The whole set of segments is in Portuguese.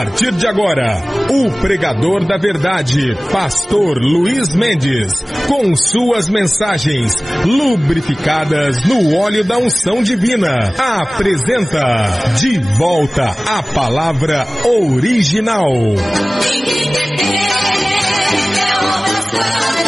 partir de agora, o pregador da verdade, Pastor Luiz Mendes, com suas mensagens lubrificadas no óleo da unção divina, apresenta de volta a palavra original.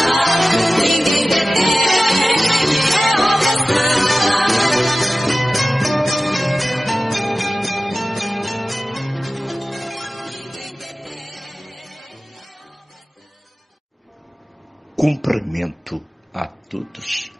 todos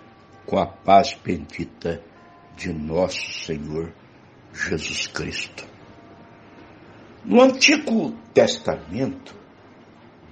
com a paz bendita de nosso Senhor Jesus Cristo. No Antigo Testamento,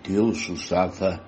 Deus usava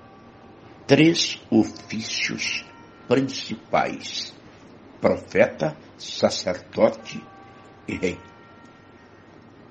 três ofícios principais: profeta, sacerdote e rei.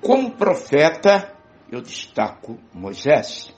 Como profeta, eu destaco Moisés.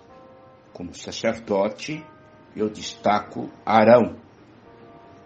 Como sacerdote, eu destaco Arão.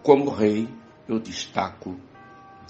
Como rei, eu destaco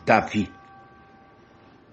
Davi.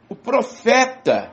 O profeta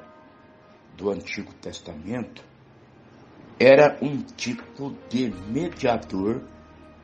do Antigo Testamento era um tipo de mediador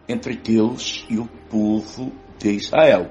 entre Deus e o povo de Israel.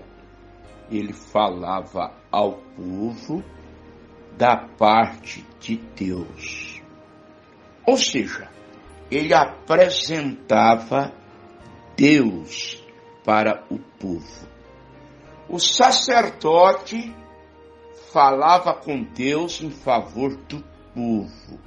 Ele falava ao povo da parte de Deus. Ou seja, ele apresentava Deus para o povo. O sacerdote falava com Deus em favor do povo,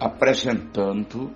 apresentando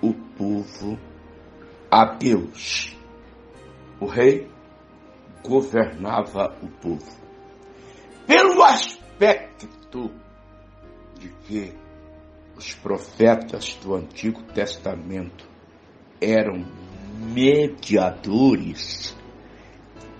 o povo a Deus. O rei governava o povo. Pelo aspecto de que os profetas do Antigo Testamento eram mediadores,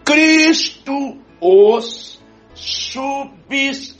Cristo os substituiu.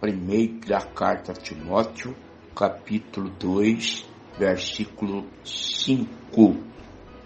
Primeira carta a Timóteo, capítulo 2, versículo 5.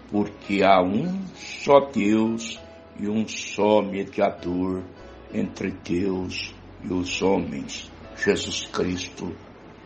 Porque há um só Deus e um só mediador entre Deus e os homens, Jesus Cristo,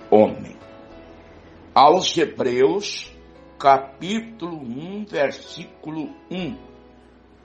homem. Aos Hebreus, capítulo 1, versículo 1.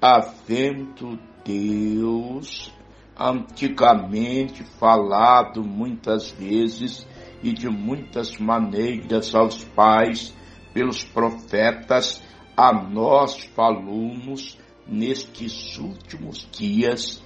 Havendo Deus antigamente falado muitas vezes e de muitas maneiras aos pais pelos profetas, a nós falamos nestes últimos dias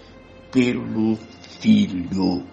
pelo Filho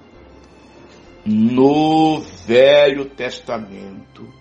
no Velho Testamento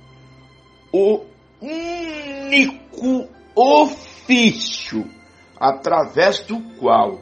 o único ofício através do qual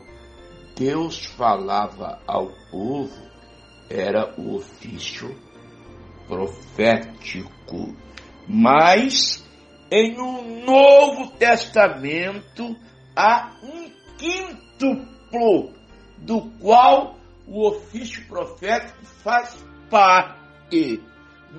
Deus falava ao povo era o ofício profético. Mas em um Novo Testamento há um quíntuplo do qual o ofício profético faz parte.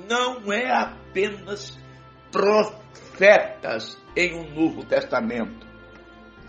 Não é apenas profetas em um Novo Testamento.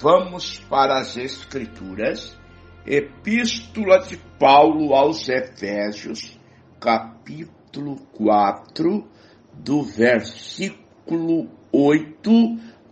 Vamos para as Escrituras. Epístola de Paulo aos Efésios, capítulo 4, do versículo 8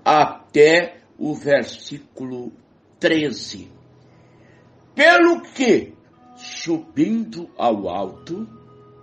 até o versículo 13. Pelo que subindo ao alto,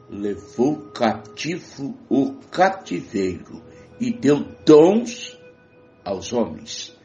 levou cativo o cativeiro e deu dons aos homens.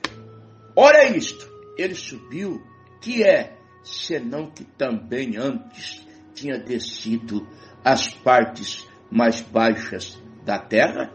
Ora isto, ele subiu, que é, senão que também antes tinha descido às partes mais baixas da terra?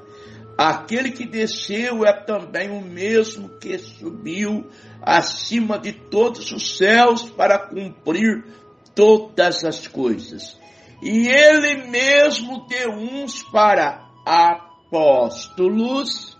Aquele que desceu é também o mesmo que subiu acima de todos os céus para cumprir todas as coisas. E ele mesmo deu uns para apóstolos,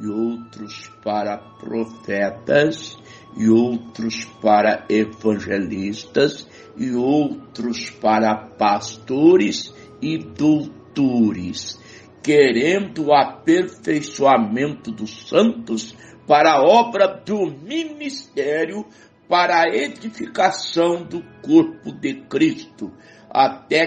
e outros para profetas, e outros para evangelistas, e outros para pastores e doutores, querendo o aperfeiçoamento dos santos para a obra do ministério para a edificação do corpo de Cristo, até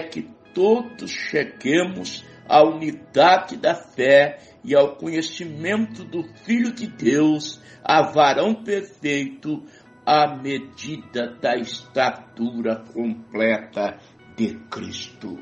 que todos cheguemos à unidade da fé e ao conhecimento do Filho de Deus, a varão perfeito, à medida da estatura completa de Cristo.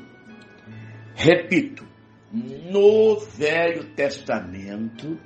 Repito, no Velho Testamento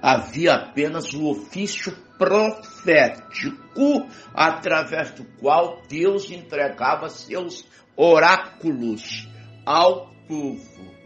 havia apenas o ofício profético através do qual Deus entregava seus oráculos ao povo.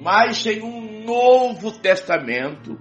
Mas em um Novo Testamento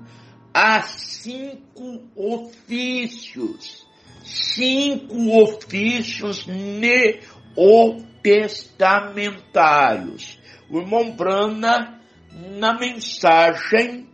há cinco ofícios, cinco ofícios neotestamentários. O irmão Brana, na mensagem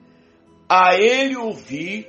a ele ouvir,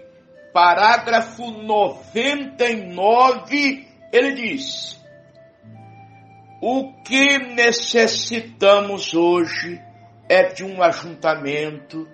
parágrafo 99, ele diz: O que necessitamos hoje é de um ajuntamento,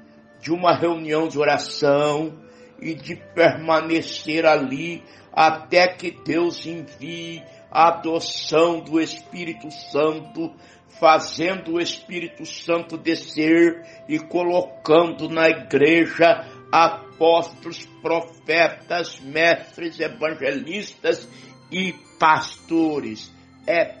de uma reunião de oração e de permanecer ali até que Deus envie a adoção do Espírito Santo, fazendo o Espírito Santo descer e colocando na igreja apóstolos, profetas, mestres, evangelistas e pastores. É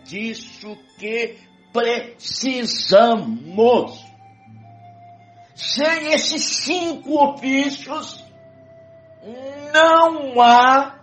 disso que precisamos. Sem esses cinco ofícios, não há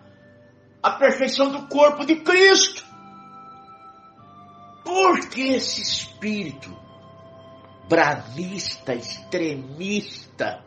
a perfeição do corpo de Cristo. Porque esse espírito bravista, extremista,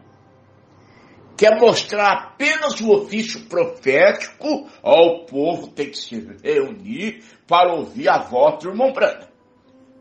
quer mostrar apenas o ofício profético, ó, o povo tem que se reunir para ouvir a voz do irmão Brana.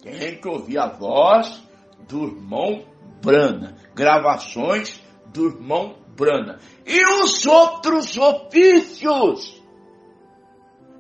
Tem que ouvir a voz do irmão Brana. Gravações do irmão Brana. E os outros ofícios?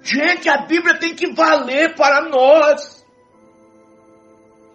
Gente, a Bíblia tem que valer para nós.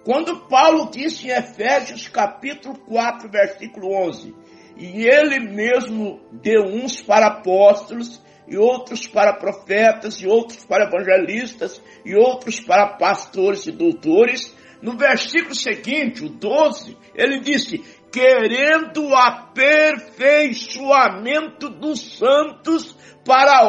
Quando Paulo disse em Efésios capítulo 4, versículo 11, e ele mesmo deu uns para apóstolos, e outros para profetas, e outros para evangelistas, e outros para pastores e doutores. No versículo seguinte, o 12, ele disse: querendo aperfeiçoamento dos santos para a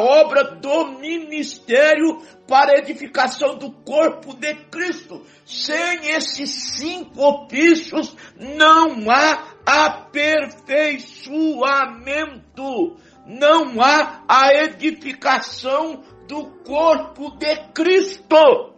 obra do ministério, para a edificação do corpo de Cristo. Sem esses cinco ofícios, não há aperfeiçoamento, não há a edificação do corpo de Cristo.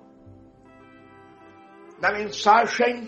Na mensagem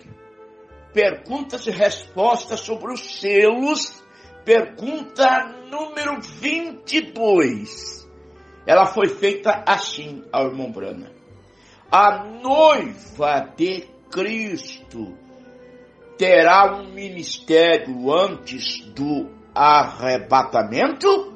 perguntas e respostas sobre os selos, pergunta número 22. Ela foi feita assim ao irmão Brana. A noiva de Cristo terá um ministério antes do arrebatamento?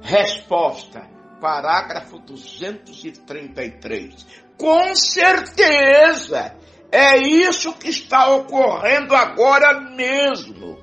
Resposta, parágrafo 233. Com certeza! É isso que está ocorrendo agora mesmo.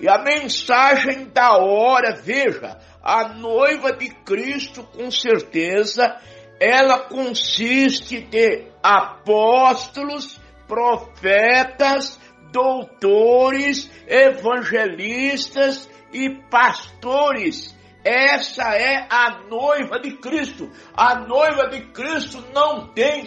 E a mensagem da hora, veja, a noiva de Cristo, com certeza, ela consiste de apóstolos, profetas, doutores, evangelistas e pastores essa é a noiva de Cristo. A noiva de Cristo não tem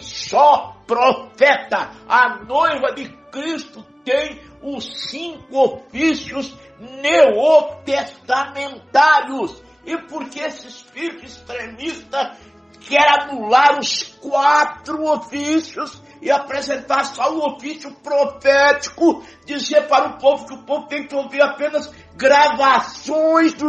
só profeta. A noiva de Cristo tem os cinco ofícios neotestamentários. E porque esse espírito extremista quer anular os quatro ofícios e apresentar só o ofício profético, dizer para o povo que o povo tem que ouvir apenas gravações do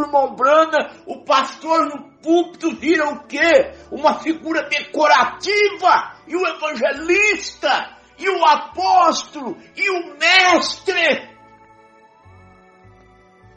irmão Brana, o pastor no púlpito vira o quê? Uma figura decorativa, e o evangelista, e o apóstolo, e o mestre.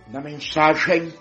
Na mensagem,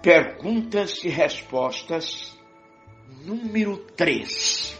perguntas e respostas, número 3.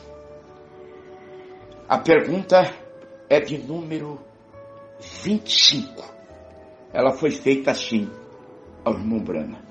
A pergunta é de número 25 ela foi feita assim ao irmão Brana.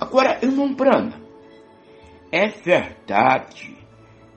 Agora, irmão Brana, é verdade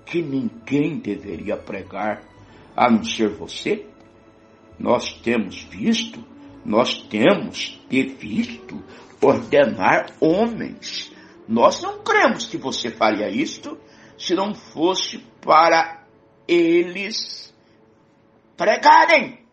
que ninguém deveria pregar a não ser você? Nós temos visto, nós temos ter visto ordenar homens. Nós não cremos que você faria isto se não fosse para eles pregarem.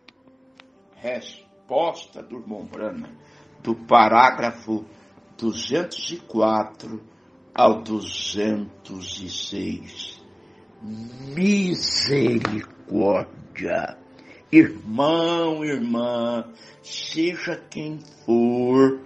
Resposta do irmão Brana, do parágrafo 204 ao 206. Misericórdia. Irmão, irmã, seja quem for,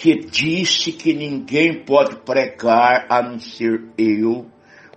que disse que ninguém pode pregar a não ser eu,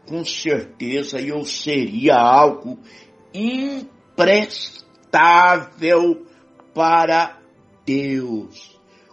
com certeza eu seria algo imprestável para Deus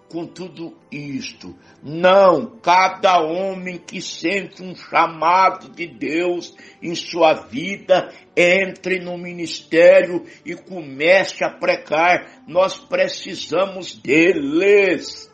com tudo isto. Não, cada homem que sente um chamado de Deus em sua vida, entre no ministério e comece a pregar. Nós precisamos deles.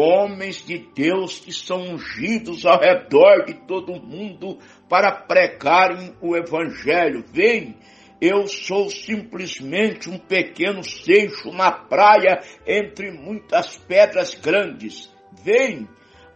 Homens de Deus que são ungidos ao redor de todo mundo para pregarem o Evangelho. Vem, eu sou simplesmente um pequeno seixo na praia entre muitas pedras grandes. Vem,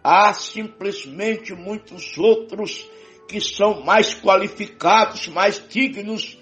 há simplesmente muitos outros que são mais qualificados, mais dignos,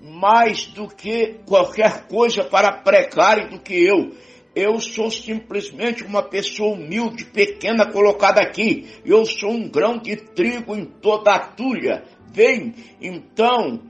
mais do que qualquer coisa para pregarem do que eu. Eu sou simplesmente uma pessoa humilde, pequena, colocada aqui. Eu sou um grão de trigo em toda a tulha. Vem, então,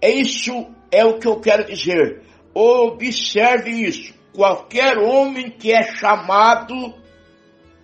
isso é o que eu quero dizer. Observe isso. Qualquer homem que é chamado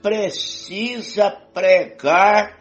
precisa pregar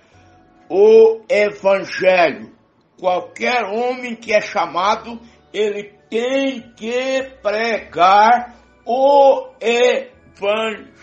o evangelho. Qualquer homem que é chamado, ele tem que pregar o evangelho.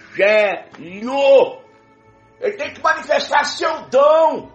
Ele tem que manifestar seu dom,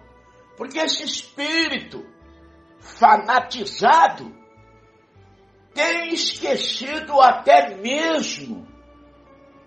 porque esse espírito fanatizado tem esquecido até mesmo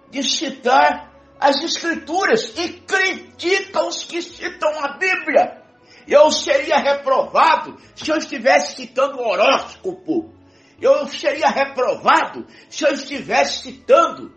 de citar as Escrituras e critica os que citam a Bíblia. Eu seria reprovado se eu estivesse citando o horóscopo. Eu seria reprovado se eu estivesse citando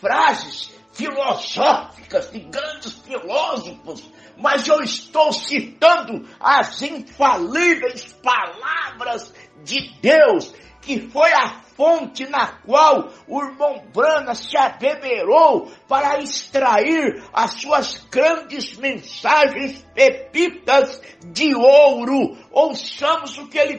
frases filosóficas de grandes filósofos mas eu estou citando as infalíveis palavras de Deus, que foi a fonte na qual o irmão Brana se abeberou para extrair as suas grandes mensagens pepitas de ouro. Ouçamos o que ele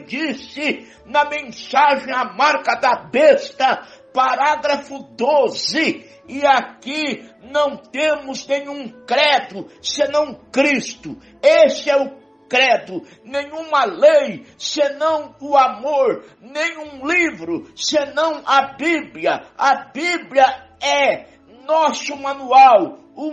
disse na mensagem A Marca da Besta, parágrafo 12 e aqui não temos nenhum credo senão Cristo. Esse é o credo, nenhuma lei senão o amor, nenhum livro senão a Bíblia. A Bíblia é nosso manual. O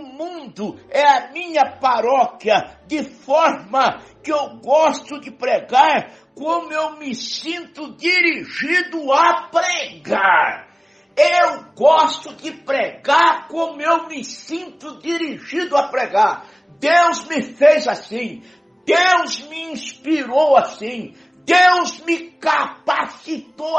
mundo é a minha paróquia, de forma que eu gosto de pregar como eu me sinto dirigido a pregar. Eu gosto de pregar como eu me sinto dirigido a pregar. Deus me fez assim. Deus me inspirou assim. Deus me capacitou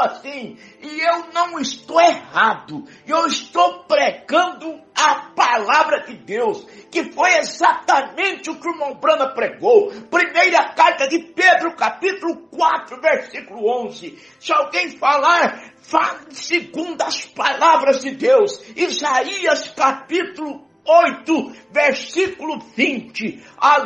assim. E eu não estou errado. Eu estou pregando a palavra de Deus, que foi exatamente o que o irmão Brana pregou. Primeira carta de Pedro, capítulo 4, versículo 11. Se alguém falar, fale segundo as palavras de Deus. Isaías, capítulo 8, versículo 20, a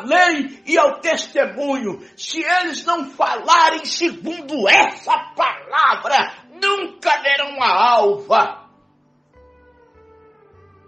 lei e ao testemunho, se eles não falarem segundo essa palavra, nunca verão a alva.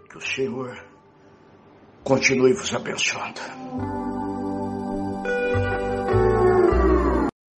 Que o Senhor continue vos abençoando.